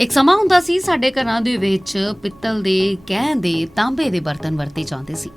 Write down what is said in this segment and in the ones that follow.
ਇੱਕ ਸਮਾਂ ਹੁੰਦਾ ਸੀ ਸਾਡੇ ਘਰਾਂ ਦੇ ਵਿੱਚ ਪਿੱਤਲ ਦੇ, ਕਹਿ ਦੇ, ਤਾਂਬੇ ਦੇ ਬਰਤਨ ਵਰਤੇ ਜਾਂਦੇ ਸੀ।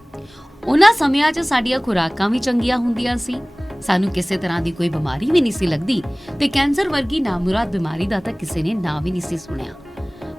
ਉਹਨਾਂ ਸਮਿਆਂ 'ਚ ਸਾਡੀਆਂ ਖੁਰਾਕਾਂ ਵੀ ਚੰਗੀਆਂ ਹੁੰਦੀਆਂ ਸੀ। ਸਾਨੂੰ ਕਿਸੇ ਤਰ੍ਹਾਂ ਦੀ ਕੋਈ ਬਿਮਾਰੀ ਵੀ ਨਹੀਂ ਸੀ ਲੱਗਦੀ ਤੇ ਕੈਂਸਰ ਵਰਗੀ ਨਾਮੁਰਾਦ ਬਿਮਾਰੀ ਦਾ ਤਾਂ ਕਿਸੇ ਨੇ ਨਾਂ ਵੀ ਨਹੀਂ ਸੀ ਸੁਣਿਆ।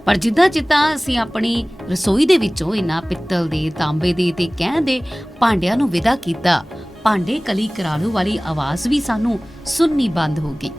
ਪਰ ਜਿੱਦਾਂ ਜਿੱਦਾਂ ਅਸੀਂ ਆਪਣੀ ਰਸੋਈ ਦੇ ਵਿੱਚੋਂ ਇਹਨਾਂ ਪਿੱਤਲ ਦੇ, ਤਾਂਬੇ ਦੇ ਤੇ ਕਹਿ ਦੇ ਭਾਂਡਿਆਂ ਨੂੰ ਵਿਦਾ ਕੀਤਾ, ਭਾਂਡੇ ਕਲੀ ਕਰਾਲੂ ਵਾਲੀ ਆਵਾਜ਼ ਵੀ ਸਾਨੂੰ ਸੁਣਨੀ ਬੰਦ ਹੋ ਗਈ।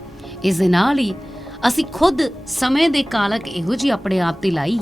ਇਸ ਦੇ ਨਾਲ ਹੀ ਅਸੀਂ ਖੁਦ ਸਮੇਂ ਦੇ ਕਾਲਕ ਇਹੋ ਜਿਹੀ ਆਪਣੇ ਆਪ ਤੇ ਲਾਈ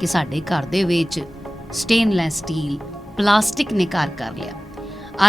ਕਿ ਸਾਡੇ ਘਰ ਦੇ ਵਿੱਚ ਸਟੇਨਲੈਸ ਸਟੀਲ ਪਲਾਸਟਿਕ ਨੇ ਘਰ ਕਰ ਲਿਆ।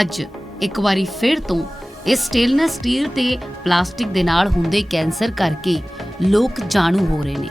ਅੱਜ ਇੱਕ ਵਾਰੀ ਫਿਰ ਤੋਂ ਇਸ ਸਟੇਨਲੈਸ ਸਟੀਲ ਤੇ ਪਲਾਸਟਿਕ ਦੇ ਨਾਲ ਹੁੰਦੇ ਕੈਂਸਰ ਕਰਕੇ ਲੋਕ ਜਾਣੂ ਹੋ ਰਹੇ ਨੇ।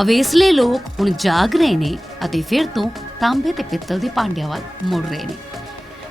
ਅਵੇਸਲੇ ਲੋਕ ਹੁਣ ਜਾਗ ਰਹੇ ਨੇ ਅਤੇ ਫਿਰ ਤੋਂ ਤਾਂਬੇ ਤੇ ਪਿੱਤਲ ਦੇ ਭਾਂਡਿਆਂ ਵੱਲ ਮੁੜ ਰਹੇ ਨੇ।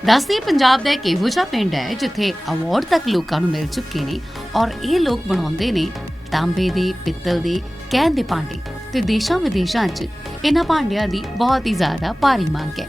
ਦੱਸਦੇ ਪੰਜਾਬ ਦਾ ਇੱਕ ਇਹੋ ਜਿਹਾ ਪਿੰਡ ਹੈ ਜਿੱਥੇ ਅਵਾਰਡ ਤੱਕ ਲੋਕਾਂ ਨੂੰ ਮਿਲ ਚੁੱਕੇ ਨੇ ਔਰ ਇਹ ਲੋਕ ਬਣਾਉਂਦੇ ਨੇ ਤਾਂਬੇ ਦੇ, ਪਿੱਤਲ ਦੇ ਕਹਿਣ ਦੇ ਭਾਂਡੇ ਤੇ ਦੇਸ਼ਾਂ ਵਿਦੇਸ਼ਾਂ 'ਚ ਇਹਨਾਂ ਭਾਂਡਿਆਂ ਦੀ ਬਹੁਤ ਹੀ ਜ਼ਿਆਦਾ ਭਾਰੀ ਮੰਗ ਹੈ।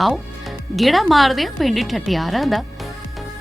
ਆਓ, ਗੇੜਾ ਮਾਰਦੇ ਆ ਪਿੰਡ ਠਟਿਆਰਾਂ ਦਾ,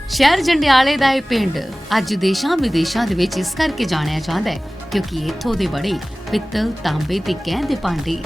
ਸ਼ਹਿਰ ਜੰਡਿਆਲੇ ਦਾ ਇਹ ਪਿੰਡ ਅੱਜ ਦੇਸ਼ਾਂ ਵਿਦੇਸ਼ਾਂ ਦੇ ਵਿੱਚ ਇਸ ਕਰਕੇ ਜਾਣਿਆ ਜਾਂਦਾ ਹੈ, ਕਿਉਂਕਿ ਇੱਥੋਂ ਦੇ ਬੜੇ ਪਿੱਤਲ, ਤਾਂਬੇ ਤੇ ਕਹਿਣ ਦੇ ਭਾਂਡੇ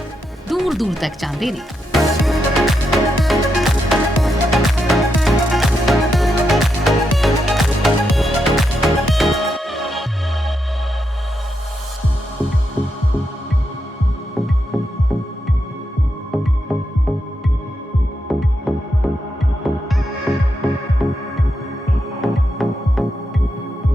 ਦੂਰ ਦੂਰ ਤੱਕ ਜਾਂਦੇ ਨੇ।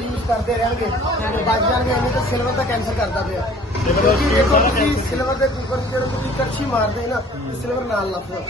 ਯੂਜ਼ ਕਰਦੇ ਰਹਿਣਗੇ ਤੇ ਬਚ ਜਾਣਗੇ ਨਹੀਂ ਤਾਂ ਸਿਲਵਰ ਦਾ ਕੈਂਸਰ ਕਰਦਾ ਪਿਆ ਕਿਉਂਕਿ ਦੇਖੋ ਤੁਸੀਂ ਸਿਲਵਰ ਦੇ ਕੁੱਕਰ ਜਦੋਂ ਤੁਸੀਂ ਕੜਛੀ ਮਾਰਦੇ ਨਾ ਤੇ ਸਿਲਵਰ ਨਾਲ ਲੱਥਦਾ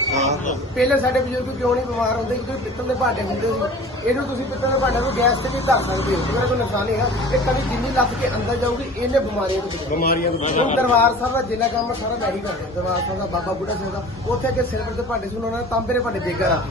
ਪਹਿਲੇ ਸਾਡੇ ਬਜ਼ੁਰਗ ਕਿਉਂ ਨਹੀਂ ਬਿਮਾਰ ਹੁੰਦੇ? ਕਿਉਂਕਿ ਪਿੱਤਲ ਦੇ ਭਾਂਡੇ ਹੁੰਦੇ ਸੀ। ਇਹਨੂੰ ਤੁਸੀਂ ਪਿੱਤਲ ਦੇ ਭਾਂਡੇ ਨੂੰ ਗੈਸ ਤੇ ਵੀ ਧਰ ਸਕਦੇ। ਹੋ ਇਹਦਾ ਕੋਈ ਨੁਕਸਾਨ ਨਹੀਂ ਹੈ ਇਹ ਕਦੀ ਜਿੰਨੀ ਲੱਥ ਕੇ ਅੰਦਰ ਜਾਊਗੀ ਇਹਨੇ ਬਿਮਾਰੀਆਂ ਤੋਂ ਬਚਣਾ ਬਿਮਾਰੀਆਂ ਤੋਂ ਦਰਬਾਰ ਸਾਹਿਬ ਦਾ ਜਿੰਨਾ ਕੰਮ ਸਾਰਾ ਮੈਂ ਹੀ ਕਰਦਾ। ਦਰਬਾਰ ਸਾਹਿਬ ਦਾ ਬਾਬਾ ਬੁੱਢਾ ਸਿੰਘ ਦਾ। ਉੱਥੇ ਅੱਗੇ ਸਿਲਵਰ ਦੇ ਭਾਂਡੇ ਸੀ ਉਹਨਾਂ ਨੇ ਤਾਂਬੇ ਦੇ ਭਾਂਡੇ ਦੇਗਾ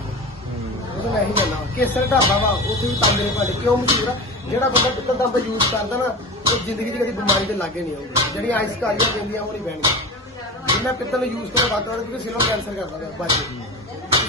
ਉਹ ਮੈਂ ਹੀ ਕਹਿੰਦਾ ਕੇਸਰ ਢਾਬਾ ਵਾ ਉੱਥੇ ਵੀ ਦੇ ਭਾਂਡੇ ਕਿਉਂ ਮਸ਼ਹੂਰ ਆ? ਜਿਹੜਾ ਬੰਦਾ ਪਿੱਤਲ ਦਾ ਯੂਜ਼ ਕਰਦਾ ਨਾ ਉਹ ਜ਼ਿੰਦਗੀ 'ਚ ਕਦੀ ਬਿਮਾਰੀ ਦੇ ਲਾਗੇ ਨਹੀਂ ਆਊਗਾ। ਜਿਹੜੀਆਂ ਆਈਸ ਕਾਲੀਆਂ ਪੈਂਦੀਆਂ ਉਹ ਨਹੀਂ ਬਹਿਣਗੀਆਂ। ਜਿੰਨਾ ਪਿੱਤਲ ਨੂੰ ਯੂਜ਼ ਕਰੋ ਵੱਧ ਤੋਂ ਵੱਧ ਕਿਉਂਕਿ ਸਿਲਵਰ ਕੈਂਸਰ ਕਰਦਾ ਹੈ ਬਾਜੀ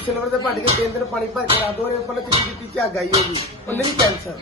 ਸਿਲਵਰ ਦੇ ਭਾਂਡੇ 'ਚ ਤਿੰਨ ਦਿਨ ਪਾਣੀ ਭਰ ਕੇ ਰੱਖ ਦੋ ਇਹ ਪਹਿਲਾਂ ਚਿੱਟੀ ਚਿੱਟੀ ਝੱਗ ਆਈ ਹੋਗੀ ਉਹਨੇ ਵੀ ਕੈਂਸਰ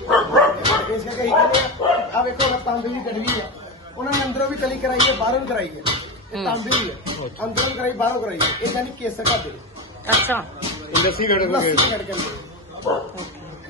ਇਸ ਕਰਕੇ ਅਸੀਂ ਕਹਿੰਦੇ ਆ ਆ ਵੇਖੋ ਦੀ ਕੜਵੀ ਆ। ਉਹਨਾਂ ਨੇ ਅੰਦਰੋਂ ਵੀ ਕਲੀ ਕਰਾਈ ਹੈ ਬਾਹਰੋਂ ਵੀ ਕਰਾਈ ਹੈ। ਇਹ ਦੀ ਹੈ ਅੰਦਰੋਂ ਵੀ ਕਰਾਈ ਬਾਹਰੋਂ ਕਰਾਈ ਹੈ। ਇਹ ਜਾਨੀ ਕੇਸਰ ਢਾਬੇ ਅੱਛਾ। ਲੱਸੀ ਗੜ ਲੱਸੀ ਛੱਡ ਕੇ।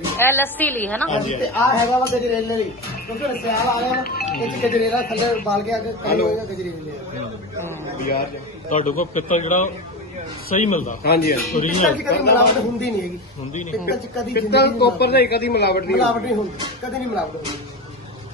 ਇਹ ਲੱਸੀ ਲਈ ਹੈ ਨਾ? ਹਾਂਜੀ, ਤੇ ਆ ਹੈਗਾ ਵਾ ਗਜਰੇਲੇ ਲਈ। ਕਿਉਂਕਿ ਹੁਣ ਸਿਆਲ ਆ ਗਿਆ ਨਾ 'ਚ ਗਜਰੇਲਾ ਥੱਲੇ ਬਾਲ ਕੇ ਅੱਗੇ ਕਾਲੀ ਹੋਏਗਾ ਗਜਰੇਲੇ। ਬਾਜ਼ਾਰ ਚ ਤੁਹਾਡੇ ਕੋਲ ਪਿੱਤਲ ਜਿਹੜਾ ਸਹੀ ਮਿਲਦਾ। ਹਾਂਜੀ ਹਾਂਜੀ। ਪਿੱਤਲ 'ਚ ਕਦੀ ਮਿਲਾਵਟ ਹੁੰਦੀ ਨਹੀਂ ਹੈਗੀ। ਹੁੰਦੀ ਨਹੀਂ। ਪਿੱਤਲ 'ਚ ਕਦੀ ਪਿੱਤਲ ਕੋਪਰ ਦਾ ਕਦੀ ਮਿਲਾਵਟ ਨਹੀਂ ਮਿਲਾਵਟ ਨਹੀਂ ਹੁੰਦੀ। ਕਦੀ ਨਹੀਂ ਮਿਲਾਵਟ ਹੁੰਦੀ।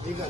ਠੀਕ ਹੈ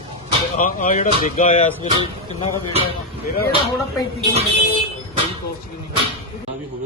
ਆ ਆ ਜਿਹੜਾ ਦੇਗਾ ਆਇਆ ਇਸ ਵੇਲੇ ਕਿੰਨਾ ਦਾ ਵੇਟ ਹੈ ਇਹਦਾ ਹੁਣ 35 ਕਿਲੋ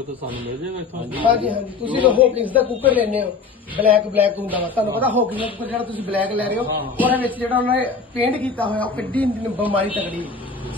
ਹੋਵੇ ਤਾਂ ਸਾਨੂੰ ਮਿਲ ਜਾਏਗਾ ਇੱਥੋਂ। ਹਾਂਜੀ ਹਾਂਜੀ ਤੁਸੀਂ ਲੋ ਹੋਕਿੰਸ ਦਾ ਕੁੱਕਰ ਲੈਣੇ ਹੋ। ਬਲੈਕ ਬਲੈਕ ਹੁੰਦਾ ਵਾ। ਤੁਹਾਨੂੰ ਪਤਾ ਹੋਕਿੰਸ ਦਾ ਕੁੱਕਰ ਜਿਹੜਾ ਤੁਸੀਂ ਬਲੈਕ ਲੈ ਰਹੇ ਹੋ ਉਹਦੇ ਵਿੱਚ ਜਿਹੜਾ ਉਹਨਾਂ ਨੇ ਪੇਂਟ ਕੀਤਾ ਹੋਇਆ ਉਹ ਕਿੱਡੀ ਬਿਮਾਰੀ ਤਕੜੀ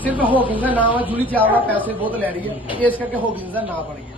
ਸਿਰਫ ਹੋਕਿੰਸ ਦਾ ਨਾਮ ਹੈ ਜੁਲੀ ਚਾਵਲਾ ਪੈਸੇ ਬਹੁਤ ਲੈ ਰਹੀ ਹੈ। ਇਸ ਕਰਕੇ ਹੋਕਿੰਸ ਦਾ ਨਾਮ ਬਣ ਗਿਆ।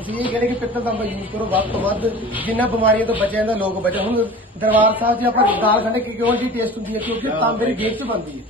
ਅਸੀਂ ਇਹ ਕਹਿੰਦੇ ਕਿ ਪਿੱਤਲ ਦਾ ਯੂਜ਼ ਕਰੋ ਵੱਧ ਤੋਂ ਵੱਧ। ਜਿੰਨਾ ਬਿਮਾਰੀਆਂ ਤੋਂ ਬਚਿਆ ਜਾਂਦਾ ਲੋਕ ਬਚੇ। ਹੁਣ ਦਰਬਾਰ ਸਾਹਿਬ 'ਚ ਆਪਾਂ ਦਾਲ ਖੰਡੇ ਕਿ ਕਿਉਂ ਜੀ ਟੇਸਟ ਹੁੰਦੀ ਹੈ? ਕਿਉਂਕਿ ਤਾਂਬੇ ਦੀ ਗੇਟ 'ਚ ਬਣਦੀ ਹੈ।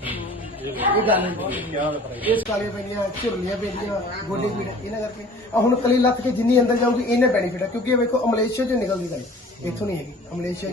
ਇਹ ਗੱਲ ਹੈ ਇਸ ਕਾਲੀਆਂ ਪੈਂਦੀਆਂ ਝੁਰਲੀਆਂ ਪੈਂਦੀਆਂ ਗੋਡੇ ਪੀੜ ਇਹਨਾਂ ਕਰਕੇ। ਆ ਹੁਣ ਕਲੀ ਲੱਥ ਕੇ ਜਿੰਨੀ ਅੰਦਰ ਜਾਊਗੀ ਇਹਨੇ ਬੈਨੀਫਿਟ ਹੈ ਕਿਉਂਕਿ ਇਹ ਵੇਖੋ ਅਮਲੇਸ਼ੀਆ 'ਚ ਨਿਕਲਦੀ ਕਲੀ ਇੱਥੋਂ ਨਹੀਂ ਹੈਗੀ। ਅਮਲੇਸ਼ੀਆ 'ਚ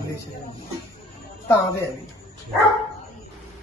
ਅਮਲੇਸ਼ੀਆ। ਤਾਂ ਦੇ ਹੈ ਵੀ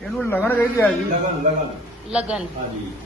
ਇਹਨੂੰ ਲਗਣ ਗਈ ਆ ਜੀ। ਲਗਨ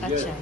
ਅੱਛਾ।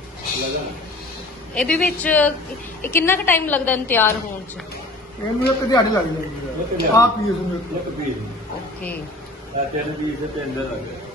ਇਹਦੇ ਵਿੱਚ ਇਹ ਕਿੰਨਾ ਕੁ ਟਾਈਮ ਲੱਗਦਾ ਇਹਨੂੰ ਤਿਆਰ ਹੋਣ ਚ? ਇਹਨੂੰ ਇੱਕ ਦਿਹਾੜੀ ਲੱਗ ਜਾਂਦੀ ਹੈ ਆ ਪੀਸ ਨੂੰ। ਓਕੇ ਇੱਕ ਦਿਹਾੜੀ ਲੱਗ ਜਾਂਦੀ। ਹੈ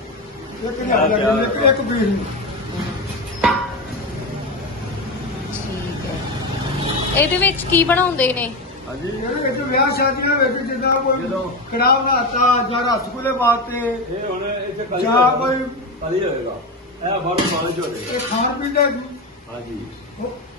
ਇਹਦੇ ਵਿੱਚ ਕੀ ਬਣਾਉਂਦੇ ਨੇ? ਹਾਂਜੀ। ਇਹ ਇਹ ਵਿਆਹ ਸ਼ਾਦੀਆਂ ਵਿੱਚ ਜਿੱਦਾਂ ਕੋਈ ਜਦੋਂ- ਕੜਾ ਬਣਾਤਾ ਜਾਂ ਰਸਗੁੱਲੇ ਵਾਸਤੇ ਇਹ ਹੁਣ ਇੱਥੇ ਕਲੀ ਜਾਂ ਕੋਈ- ਕਲੀ ਹੋਏਗਾ। ਇਹ ਬਰਫ ਪਾਣੀ ਚ ਇਹ ਖਾਣ ਪੀਣ ਦਾ ਹਾਂਜੀ।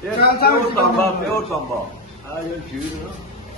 ਇਹ ਚਾਲ ਸਾਹਿਬ ਪਿਓਰ ਤਾਂਬਾ ਪਿਓਰ ਤਾਂਬਾ ਆ ਜੋ ਚੀਜ਼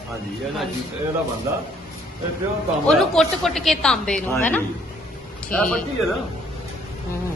ਹਾਂਜੀ ਇਹਦਾ ਬੰਦਾ। ਇਹ ਪਿਓਰ ਤਾਂਬਾ ਉਹਨੂੰ ਕੁੱਟ-ਕੁੱਟ ਕੇ ਤਾਂਬੇ ਨੂੰ ਹੈਨਾ ਹਾਂਜੀ। ਇਹ ਠੀਕ ਪੱਟੀ ਹੈ ਨਾ? ਹੂੰ।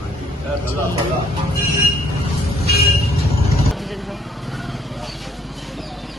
ਹਾਂਜੀ ਇਹ ਥੱਲਾ ਥੱਲਾ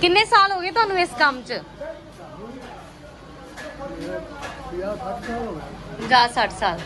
ਕਿੰਨੇ ਸਾਲ ਹੋ ਗਏ ਤੁਹਾਨੂੰ ਇਸ ਕੰਮ 'ਚ? 50 60 ਸਾਲ।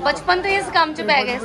ਬਚਪਨ ਤੋਂ ਹੀ ਇਸ ਕੰਮ 'ਚ ਪੈ ਗਏ।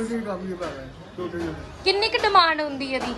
ਕਿੰਨੀ ਕੁ ਡਿਮਾਂਡ ਹੁੰਦੀ ਹੈ ਦੀ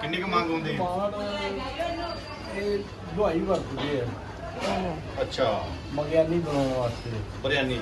ਕਿੰਨੀ ਕੁ ਮੰਗ ਹੁੰਦੀ ਇਹ ਦਵਾਈ ਵਰਤਦੇ ਆ। ਅੱਛਾ। ਮਗਿਆਨੀ ਬਣਾਉਣ ਵਾਸਤੇ। ਬਿਰਿਆਨੀ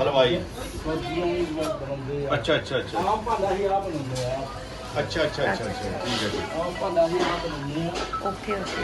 ਹਲਵਾਈ। ਸਬਜ਼ੀਆਂ ਵੀ ਬਣਾਉਂਦੇ ਆ। ਅੱਛਾ ਅੱਛਾ ਅੱਛਾ। ਆਹ ਭਾਂਡਾ ਹੀ ਆ ਬਣਾਉਂਦੇ ਆ। ਅੱਛਾ ਅੱਛਾ ਅੱਛਾ ਅੱਛਾ। ਠੀਕ ਹੈ ਜੀ। ਆਹ ਭਾਂਡਾ ਹੀ ਆ ਬਣਾਉਂਦੇ ਆ। ਓਕੇ ਓਕੇ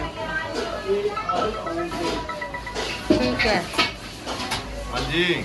ਇਹ ਆਹ ਬਣਾਉਂਦੇ ਠੀਕ ਹੈ। ਹਾਂਜੀ।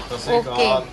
ਸਤਿ ਸ੍ਰੀ Okay. ਅਕਾਲ।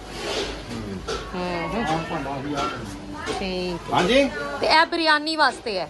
ਹੂੰ ਹੂੰ ਆਹ ਭਾਂਡਾ ਹੀ ਆ ਬਣਾਉਂਦੇ ਠੀਕ। ਹਾਂਜੀ। ਤੇ ਇਹ ਬਿਰਿਆਨੀ ਵਾਸਤੇ ਹੈ।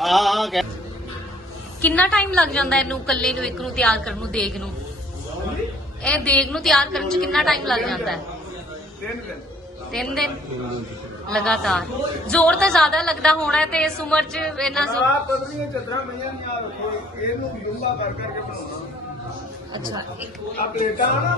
ਹਾਂ ਹਾਂ ਕਹਿ- ਕਿੰਨਾ ਟਾਈਮ ਲੱਗ ਜਾਂਦਾ ਇਹਨੂੰ ਕੱਲੇ ਨੂੰ ਇੱਕ ਨੂੰ ਤਿਆਰ ਕਰਨ ਨੂੰ ਦੇਗ ਨੂੰ? ਇਹ ਦੇਗ ਨੂੰ ਤਿਆਰ ਕਰਨ 'ਚ ਕਿੰਨਾ ਟਾਈਮ ਲੱਗ ਜਾਂਦਾ? ਹੈ ਤਿੰਨ ਦਿਨ? ਲਗਾਤਾਰ। ਜ਼ੋਰ ਤਾਂ ਜ਼ਿਆਦਾ ਲੱਗਦਾ ਹੋਣਾ ਤੇ ਇਸ ਉਮਰ 'ਚ ਇਹਨਾਂ ਜ਼ੋਰ ਪਤਲੀਆਂ ਚੱਦਰਾਂ ਪਈਆਂ ਨੇ ਆ ਰੱਖੋ ਇਹਨੂੰ ਡੁੰਗਾ ਕਰ ਕਰਕੇ ਬਣਾਉਣਾ। ਅੱਛਾ ਇੱਕ ਆ ਪਲੇਟਾਂ ਨਾ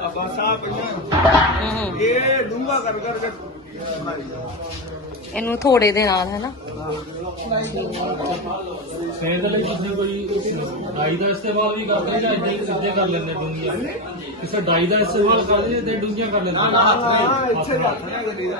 ਆ ਬਸ ਆ ਪਈਆਂ ਹੂੰ ਹੂੰ। ਇਹ ਡੁੰਗਾ ਕਰ ਕਰਕੇ ਬਣਾਈ ਇਹਨੂੰ ਥੋੜੇ ਦੇ ਨਾਲ ਹੈ ਨਾ? ਸੇਧ ਲਈ ਕਿਸੇ ਕੋਈ ਡਾਈ ਦਾ ਇਸਤੇਮਾਲ ਵੀ ਕਰਦੇ ਜਾਂ ਇਦਾਂ ਹੀ ਸਿੱਧੇ ਕਰ ਲੈਂਦੇ ਡੂੰਗੀਆਂ ਕਿਸੇ ਡਾਈ ਦਾ ਇਸਤੇਮਾਲ ਕਰਦੇ ਤੇ ਡੂੰਗੀਆਂ ਕਰ ਲੈਂਦੇ ਹਾਂ ਇੱਥੇ ਰੱਖ ਲਿਆ ਗੱਡੀ ਦਾ।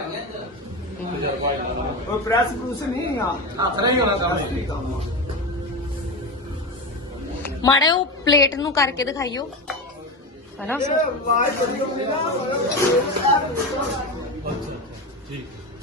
ਉਹ ਪ੍ਰੈਸ ਪ੍ਰੂਸ ਨਹੀਂ ਆ। ਹੱਥ ਨਾਲ ਹੀ ਹੋਣਾ ਕੰਮ ਮਾੜੇ ਉਹ ਪਲੇਟ ਨੂੰ ਕਰਕੇ ਦਿਖਾਈਓ। ਹਨਾ? ਇਹ ਆਵਾਜ਼ ਬੜੀ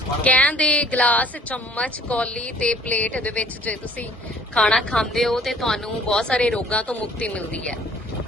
ਨਾ ਕਹਿੰਦੇ ਗਲਾਸ ਚਮਚ ਕੌਲੀ ਤੇ ਪਲੇਟ ਦੇ ਵਿੱਚ ਜੇ ਤੁਸੀਂ ਖਾਣਾ ਖਾਂਦੇ ਹੋ ਤੇ ਤੁਹਾਨੂੰ ਬਹੁਤ ਸਾਰੇ ਰੋਗਾਂ ਤੋਂ ਮੁਕਤੀ ਮਿਲਦੀ ਹੈ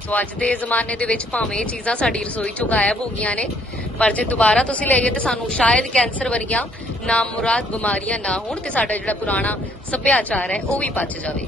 ਸੋ ਅੱਜ ਦੇ ਜ਼ਮਾਨੇ ਦੇ ਵਿੱਚ ਭਾਵੇਂ ਇਹ ਚੀਜ਼ਾਂ ਸਾਡੀ ਰਸੋਈ ਚੋਂ ਗਾਇਬ ਹੋ ਗਈਆਂ ਨੇ ਪਰ ਜੇ ਦੁਬਾਰਾ ਤੁਸੀਂ ਲੈ ਗਏ ਤੇ ਸਾਨੂੰ ਸ਼ਾਇਦ ਕੈਂਸਰ ਵਰਗੀਆਂ ਨਾਮੁਰਾਦ ਬਿਮਾਰੀਆਂ ਨਾ ਹੋਣ ਤੇ ਸਾਡਾ ਜਿਹੜਾ ਪੁਰਾਣਾ ਸੱਭਿਆਚਾਰ ਹੈ ਉਹ ਵੀ ਬਚ ਜਾਵੇ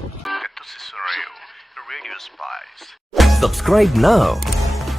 Subscribe now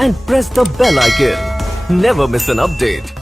and press the bell icon. Never miss an update.